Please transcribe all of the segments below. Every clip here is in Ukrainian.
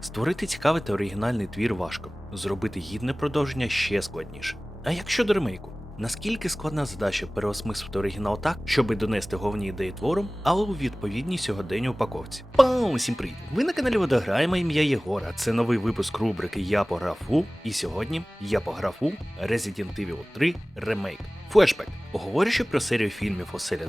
Створити цікавий та оригінальний твір важко, зробити гідне продовження ще складніше. А як щодо ремейку? Наскільки складна задача переосмислити оригінал так, щоби донести головні ідеї твору, але у відповідній сьогоденню упаковці. Пау, усім привіт! Ви на каналі Водограємо ім'я Єгора. Це новий випуск рубрики Я пограв у. І сьогодні я пограв у Resident Evil 3 ремейк. Флешбек. Говорячи про серію фільмів Оселя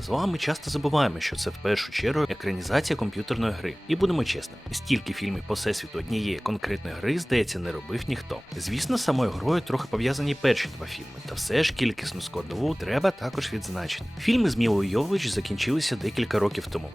зла, ми часто забуваємо, що це в першу чергу екранізація комп'ютерної гри. І будемо чесними, стільки фільмів по всесвіту однієї конкретної гри, здається, не робив ніхто. Звісно, самою грою трохи пов'язані перші два фільми, та все ж кількісну складову треба також відзначити. Фільми з Мілою Йовович закінчилися декілька років тому.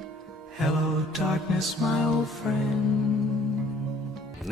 Hello, darkness, my old friend.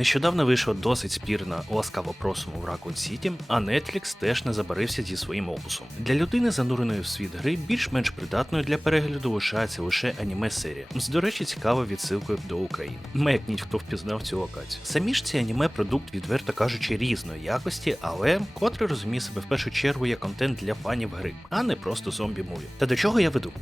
Нещодавно вийшла досить спірна ласкаво просимо в Raccoon City, а Netflix теж не забарився зі своїм опусом. Для людини, зануреної в світ гри, більш-менш придатною для перегляду лишається лише аніме-серія. З до речі, цікавою відсилкою до України. Мекніть, хто впізнав цю локацію. Самі ж ці аніме продукт, відверто кажучи, різної якості, але котре розуміє себе в першу чергу як контент для фанів гри, а не просто зомбі-муві. Та до чого я веду?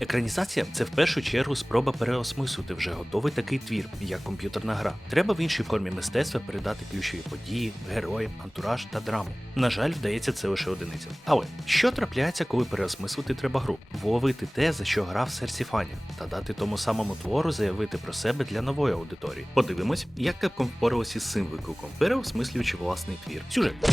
Екранізація це в першу чергу спроба переосмислити вже готовий такий твір, як комп'ютерна гра. Треба в іншій формі мистецтва передати ключові події, герої, антураж та драму. На жаль, вдається це лише одиницям. Але що трапляється, коли переосмислити треба гру? Вловити те, за що грав серці фанів, та дати тому самому твору заявити про себе для нової аудиторії. Подивимось, як Capcom впоралася з цим викликом, переосмислюючи власний твір. Сюжет.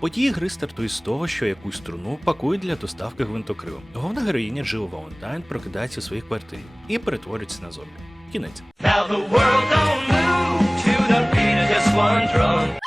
Події гри стартують з того, що якусь струну пакують для доставки гвинтокрилом. Головна героїня Джил Валентайн прокидається у своїй квартирі і перетворюється на зомбі. Кінець. Now the world don't move one drum.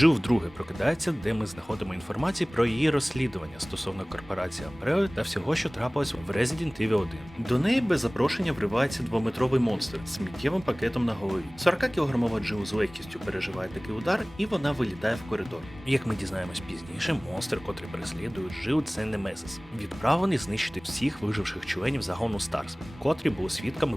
Джил вдруге прокидається, де ми знаходимо інформацію про її розслідування стосовно корпорації Umbrella та всього, що трапилось в Resident Evil 1. До неї без запрошення вривається двометровий монстр з миттєвим пакетом на голові. 40-кілограмова Джил з легкістю переживає такий удар, і вона вилітає в коридор. Як ми дізнаємось пізніше, монстр, котрий переслідує Джил, це Немезис, відправлений знищити всіх виживших членів загону Старс, котрі були свідками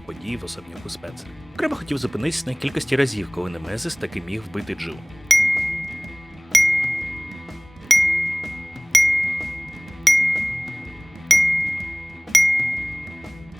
подій в особняку Спенсера. Окремо хотів зупинитися на кількості разів, коли Немезис таки міг вбити Джил.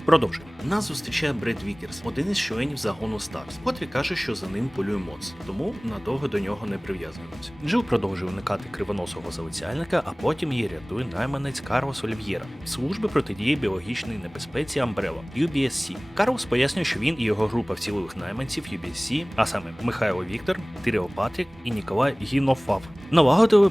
Продовжуємо. Нас зустрічає Бред Вікерс, один із членів загону Старс, котрий каже, що за ним полює моц, тому надовго до нього не прив'язуємося. Джил продовжує уникати кривоносого залицяльника, а потім її рятує найманець Карлос Олів'єра, служби протидії біологічній небезпеці Umbrella, UBSC. Карлос пояснює, що він і його група вцілілих найманців UBSC, а саме Михайло Віктор, Тиріо Патрік і Ніколай Гінофав, налагодили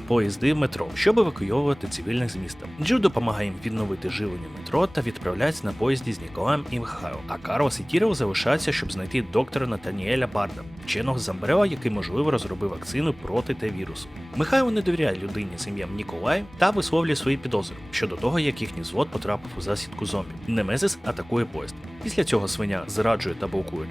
поїзди метро, щоб евакуйовувати цивільних з міста. Джил допомагає їм відновити живлення метро та відправляється на поїзді з Ніколаєм і Михайлом. А Карлос і Тіріо залишаються, щоб знайти доктора Натаніеля Барда, вченого з Амбрева, який можливо розробив вакцину проти Т-вірусу. Михайло не довіряє людині з ім'ям Ніколай та висловлює свої підозри щодо того, як їхній звод потрапив у засідку зомбі. Немезис атакує поїзд. Після цього свиня зраджує та блокує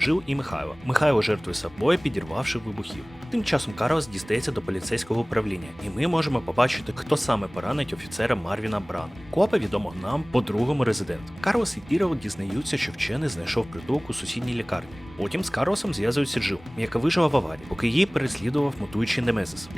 Джил і Михайла. Михайло жертвує собою, підірвавши вибухів. Тим часом Карлос дістається до поліцейського управління, і ми можемо побачити, хто саме поранить офіцера Марвіна Брана. Копа відомо нам по другому резиденту. Карлос і Тіро дізнаються, що вчений знайшов притулок у сусідній лікарні. Потім з Карлосом зв'язується Джил, яка вижила в аварії, поки її переслідував мутуючий Немезис.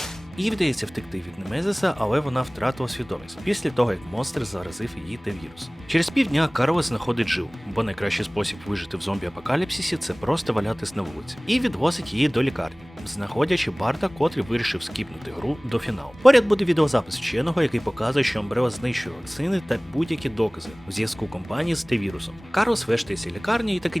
Їй вдається втекти від Немезиса, але вона втратила свідомість після того, як монстр заразив її та вірус. Через півдня Карлос знаходить Джил, бо найкращий спосіб вижити в зомбі-апокаліпсисі це просто валятись на вулиці, і відвозить її до лікарні, знаходячи Барда, котрий вирішив скіпнути гру до фіналу. Поряд буде відеозапис вченого, який показує, що Umbrella знищує вакцини та будь-які докази у зв'язку компанії з Т-вірусом. Карлос вештається лікарні і таки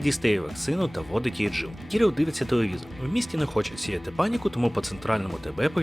дістає вакцину та вводить її Джил. Кіріо дивиться телевізор. В місті не хоче сіяти паніку, тому по центральному ТБ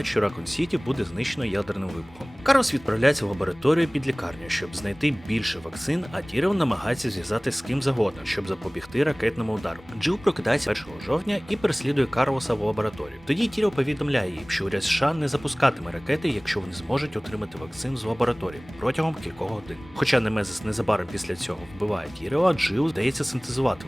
повідомляють, що Ракон Сіті буде знищено ядерним вибухом. Карлос відправляється в лабораторію під лікарню, щоб знайти більше вакцин, а Тіріо намагається зв'язатися з ким завгодно, щоб запобігти ракетному удару. Джил прокидається 1 жовтня і переслідує Карлоса в лабораторію. Тоді Тіріо повідомляє їй, що уряд США не запускатиме ракети, якщо вони зможуть отримати вакцин з лабораторії протягом кількох годин. Хоча Немезис незабаром після цього вбиває Тіріо, Джил здається синтезувати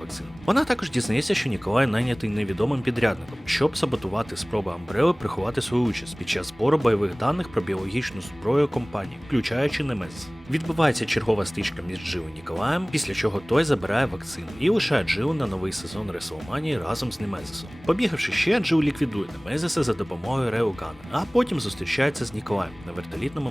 вакцину. Вона також дізнається, що Ніколай найнятий невідомим підрядником, щоб саботувати спроби Амбрели приховати свою участь під час збору бойових даних про біологічну зброю компанії, включаючи Немезис. Відбувається чергова стичка між Джио і Ніколаєм, після чого той забирає вакцину і лишає Джио на новий сезон Реслманії разом з Немезисом. Побігавши ще, Джио ліквідує Немезиса за допомогою Реогана, а потім зустрічається з Ніколаєм на вертолітному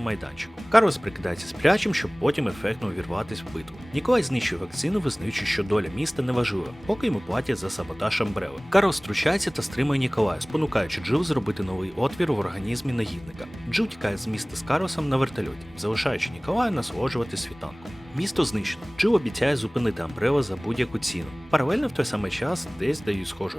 майданчику. Карлос прикидається спрячим, щоб потім ефектно увірватись в битву. Ніколай знищує вакцину, визнаючи, що доля міста не важлива, поки йому платять за саботаж Амбрели. Карлос втручається та стримує Ніколая, спонукаючи Джил зробити новий отвір в організмі негідника. Джил тікає з міста з Карлосом на вертольоті, залишаючи Ніколая насолоджувати світанком. Місто знищено. Джил обіцяє зупинити Амбрела за будь-яку ціну. Паралельно в той самий час десь дають схожу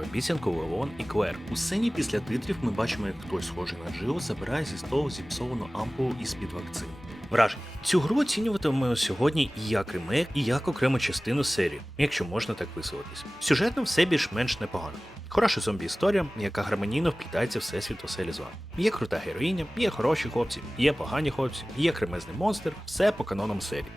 обіцянку Леон і Клер. У сцені після титрів ми бачимо, як хтось схожий на Джил забирає зі столу зіпсовану ампулу із-під вакцини. Враження. Цю гру оцінюватимемо сьогодні і як ремейк, і як окрему частину серії, якщо можна так висловитись. Сюжетно все більш-менш непогано. Хороша зомбі історія, яка гармонійно вплітається всесвіт оселі зла. Є крута героїня, є хороші хлопці, є погані хлопці, є кремезний монстр, все по канонам серії.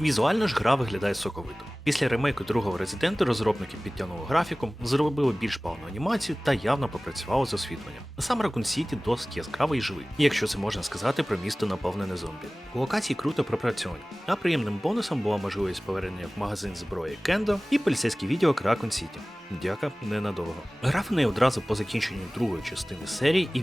Візуально ж гра виглядає соковито. Після ремейку другого резидента розробники підтягнули графіку, зробили більш повну анімацію та явно попрацювали з освітленням. Сам Ракун Сіті досить яскравий і живий, якщо це можна сказати про місто наповнене зомбі. Локації круто пропрацьовані, а приємним бонусом була можливість повернення в магазин зброї Кендо і поліцейське відео Кракон Сіті. Дяка ненадовго. Грав в неї одразу по закінченню другої частини серії і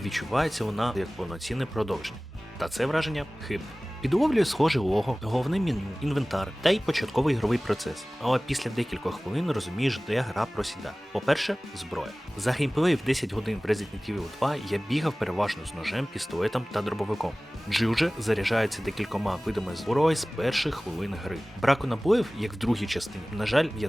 відчувається вона як повноцінне продовження. Та це враження хибне. Підловлює схоже лого, головне меню, інвентар та й початковий ігровий процес. Але після декількох хвилин розумієш, де гра просіда. По-перше, зброя. За геймплей в 10 годин в Resident Evil 2 я бігав переважно з ножем, пістолетом та дробовиком. Джил же заряджається декількома видами зброї з перших хвилин гри. Браку набоїв, як в другій частині, на жаль, я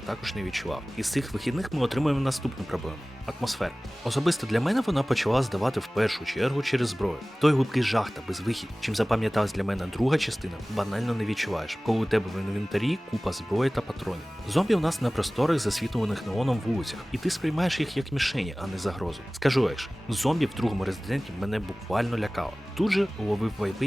також не відчував. Із цих вихідних ми отримуємо наступну проблему атмосфера. Особисто для мене вона почала здавати в першу чергу через зброю. Той губкий жах та безвихідь, чим запам'яталась для мене друга частина, банально не відчуваєш, коли у тебе в інвентарі купа зброї та патронів. Зомбі у нас на просторих засвітлюваних неоном вулицях, і ти сприймаєш їх як мішені, а не загрозу. Скажу легше, зомбі в другому резиденті мене буквально лякало. Тут же уловив вайби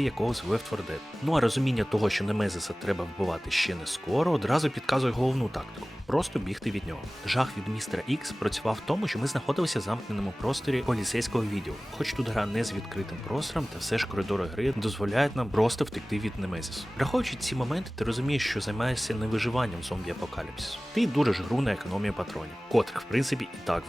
якогось Left 4 Dead. Ну а розуміння того, що Немезиса треба вбивати ще не скоро, одразу підказує головну тактику. Просто бігти від нього. Жах від містера Ікс працював в тому, що ми знаходилися в замкненому просторі поліцейського відділу. Хоч тут гра не з відкритим простором, та все ж коридори гри дозволяють нам просто втекти від Немезису. Враховуючи ці моменти, ти розумієш, що займаєшся не виживанням зомбі апокаліпсису. Ти дуриш гру на економію патронів, котрих в принципі і так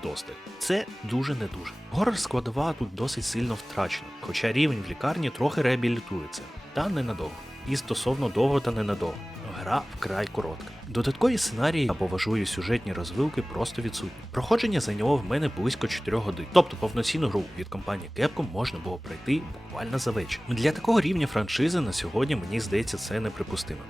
вдосталь. Це дуже не дуже. Горор складова тут досить сильно втрачена, хоча рівень в лікарні трохи реабілітується, та ненадовго. І стосовно довго та ненадовго. Гра вкрай коротка. Додаткові сценарії або важливі сюжетні розвилки просто відсутні. Проходження зайняло в мене близько 4 годин. Тобто повноцінну гру від компанії Capcom можна було пройти буквально за вечір. Для такого рівня франшизи на сьогодні мені здається це неприпустимо.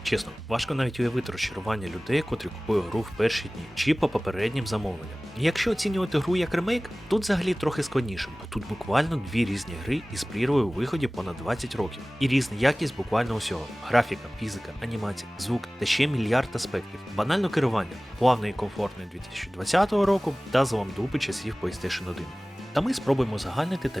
Чесно, важко навіть уявити розчарування людей, котрі купують гру в перші дні, чи по попереднім замовленням. Якщо оцінювати гру як ремейк, тут взагалі трохи складніше, бо тут буквально дві різні гри із прірвою у виході понад 20 років. І різна якість буквально усього: графіка, фізика, анімація, звук та ще мільярд аспектів. Банально керування, плавне і комфортне 2020 року та злом дупи часів PlayStation 1. Та ми спробуємо загальнити та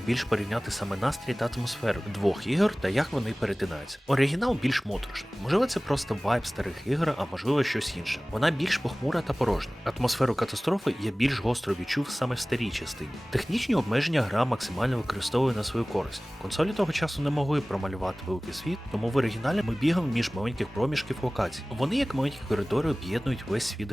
більш порівняти саме настрій та атмосферу двох ігор та як вони перетинаються. Оригінал більш моторошний. Можливо, це просто вайб старих ігор, а можливо щось інше. Вона більш похмура та порожня. Атмосферу катастрофи я більш гостро відчув саме в старій частині. Технічні обмеження гра максимально використовує на свою користь. Консолі того часу не могли промалювати великий світ, тому в оригіналі ми бігали між маленьких проміжків локацій. Вони, як маленькі коридори, об'єднують весь світ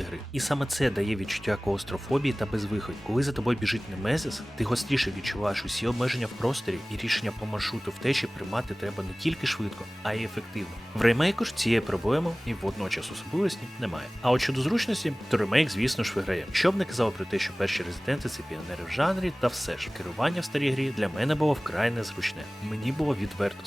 гри. І саме це дає відчуття клаустрофобії та безвиходь. Коли за тобою біжить Немезис, ти гостріше відчуваєш усі обмеження в просторі, і рішення по маршруту втечі приймати треба не тільки швидко, а й ефективно. В ремейку ж цієї проблеми і водночас особливості немає. А от щодо зручності, то ремейк, звісно ж, виграє. Що б не казав про те, що перші резиденти це піонери в жанрі, та все ж керування в старій грі для мене було вкрай незручне. Мені було відверто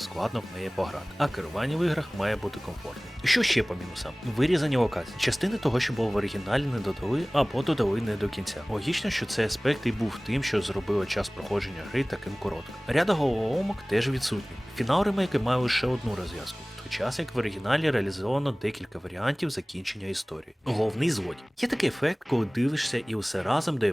складно в неї пограти, а керування в іграх має бути комфортним. Що ще по мінусам? Вирізані локації. Частини того, що було в оригіналі, не додали або додали не до кінця. Логічно, що цей аспект і був тим, що зробило час проходження гри таким коротким. Ряда головоломок теж відсутні. Фінал ремейки має лише одну розв'язку. В той час, як в оригіналі реалізовано декілька варіантів закінчення історії. Головний злодій. Є такий ефект, коли дивишся і усе разом дає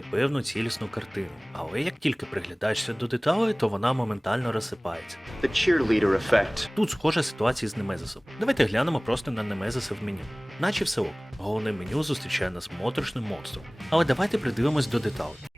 певну цілісну картину. Але як тільки приглядаєшся до деталей, то вона моментально розсипається. The cheerleader effect. Тут схожа ситуація з Немезисом. Давайте глянемо просто на Немезиса в меню. Наче все ок. Головне меню зустрічає нас моторошним монстром. Але давайте придивимось до деталей.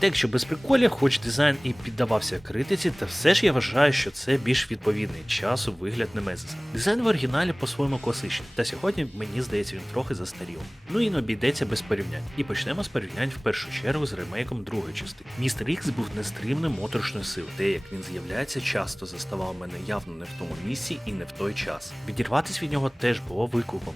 Та якщо без приколів, хоч дизайн і піддавався критиці, та все ж я вважаю, що це більш відповідний часу вигляд Немезиса. Дизайн в оригіналі по-своєму класичний, та сьогодні мені здається він трохи застарів. Ну і не обійдеться без порівнянь. І почнемо з порівнянь в першу чергу з ремейком другої частини. Містер Ікс був нестримним моторошною силою. Те, як він з'являється, часто заставав мене явно не в тому місці і не в той час. Відірватися від нього теж було викликом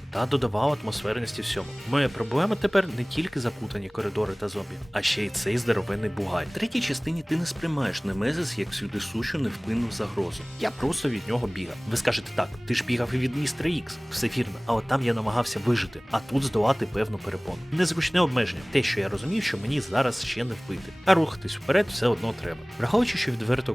та додавав атмосферності всьому. Моя проблема тепер не тільки запутані коридори та зомбі, а ще й цей здоровенний бугай. В третій частині ти не сприймаєш Немезис як всюди сущу невпинну загрозу. Я просто від нього бігав. Ви скажете так, ти ж бігав і від містера Ікс. Все вірно, а от там я намагався вижити, а тут здолати певну перепону. Незручне обмеження. Те, що я розумів, що мені зараз ще не вбити. А рухатись вперед все одно треба. Враховуючи, що відверто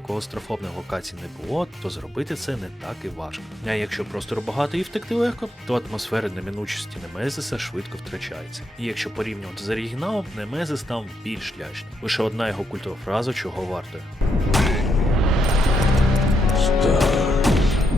клаустрофобних локацій не було, то зробити це не так і важко. А якщо простору багато і втекти легко, то атмосфера неминучості Немезиса швидко втрачається. І якщо порівнювати з оригіналом, Немезис там більш лячний. Лише одна його культова фраза чого вартує.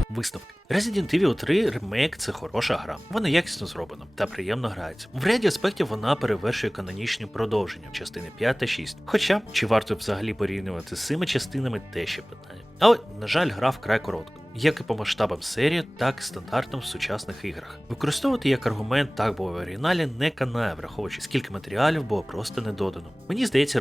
Висновки. Resident Evil 3 ремейк це хороша гра. Вона якісно зроблена та приємно грається. В ряді аспектів вона перевершує канонічні продовження частини 5 та 6. Хоча, чи варто взагалі порівнювати з цими частинами, те ще питання. Але, на жаль, гра вкрай коротка. Як і по масштабам серії, так і стандартам в сучасних іграх. Використовувати як аргумент так було в оригіналі не канає, враховуючи скільки матеріалів було просто не додано. Мені здається,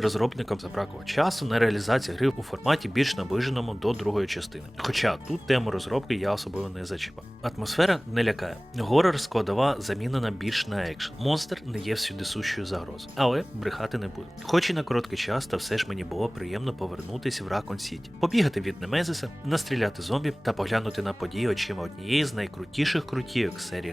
розробникам забракло часу на реалізацію гри у форматі більш наближеному до другої частини. Хоча тут тему розробки я особливо не зачіпав. Атмосфера не лякає. Горор складова замінена більш на екшн. Монстр не є всюди сущою загрозою, але брехати не буду. Хоч і на короткий час, та все ж мені було приємно повернутися в Ракон Сіті, побігати від Немезиса, настріляти зомбі та поглянути на події очима однієї з найкрутіших крутійок серії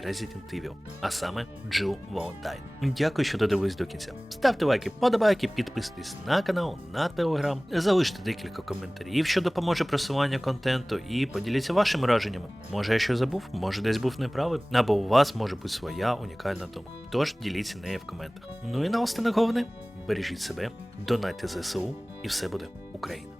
Resident Evil, а саме Jill Valentine. Дякую, що додивились до кінця. Ставте лайки, подобайки, підписуйтесь на канал, на телеграм, залиште декілька коментарів, що допоможе просуванню контенту, і поділіться вашими враженнями. Може я щось забув, може десь був неправий, або у вас може бути своя унікальна думка. Тож діліться нею в коментах. Ну і наостанок головне, бережіть себе, донайте ЗСУ, і все буде Україна.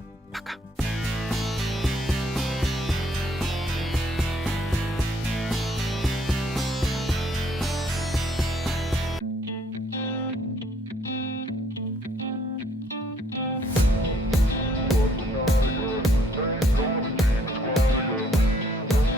Пока.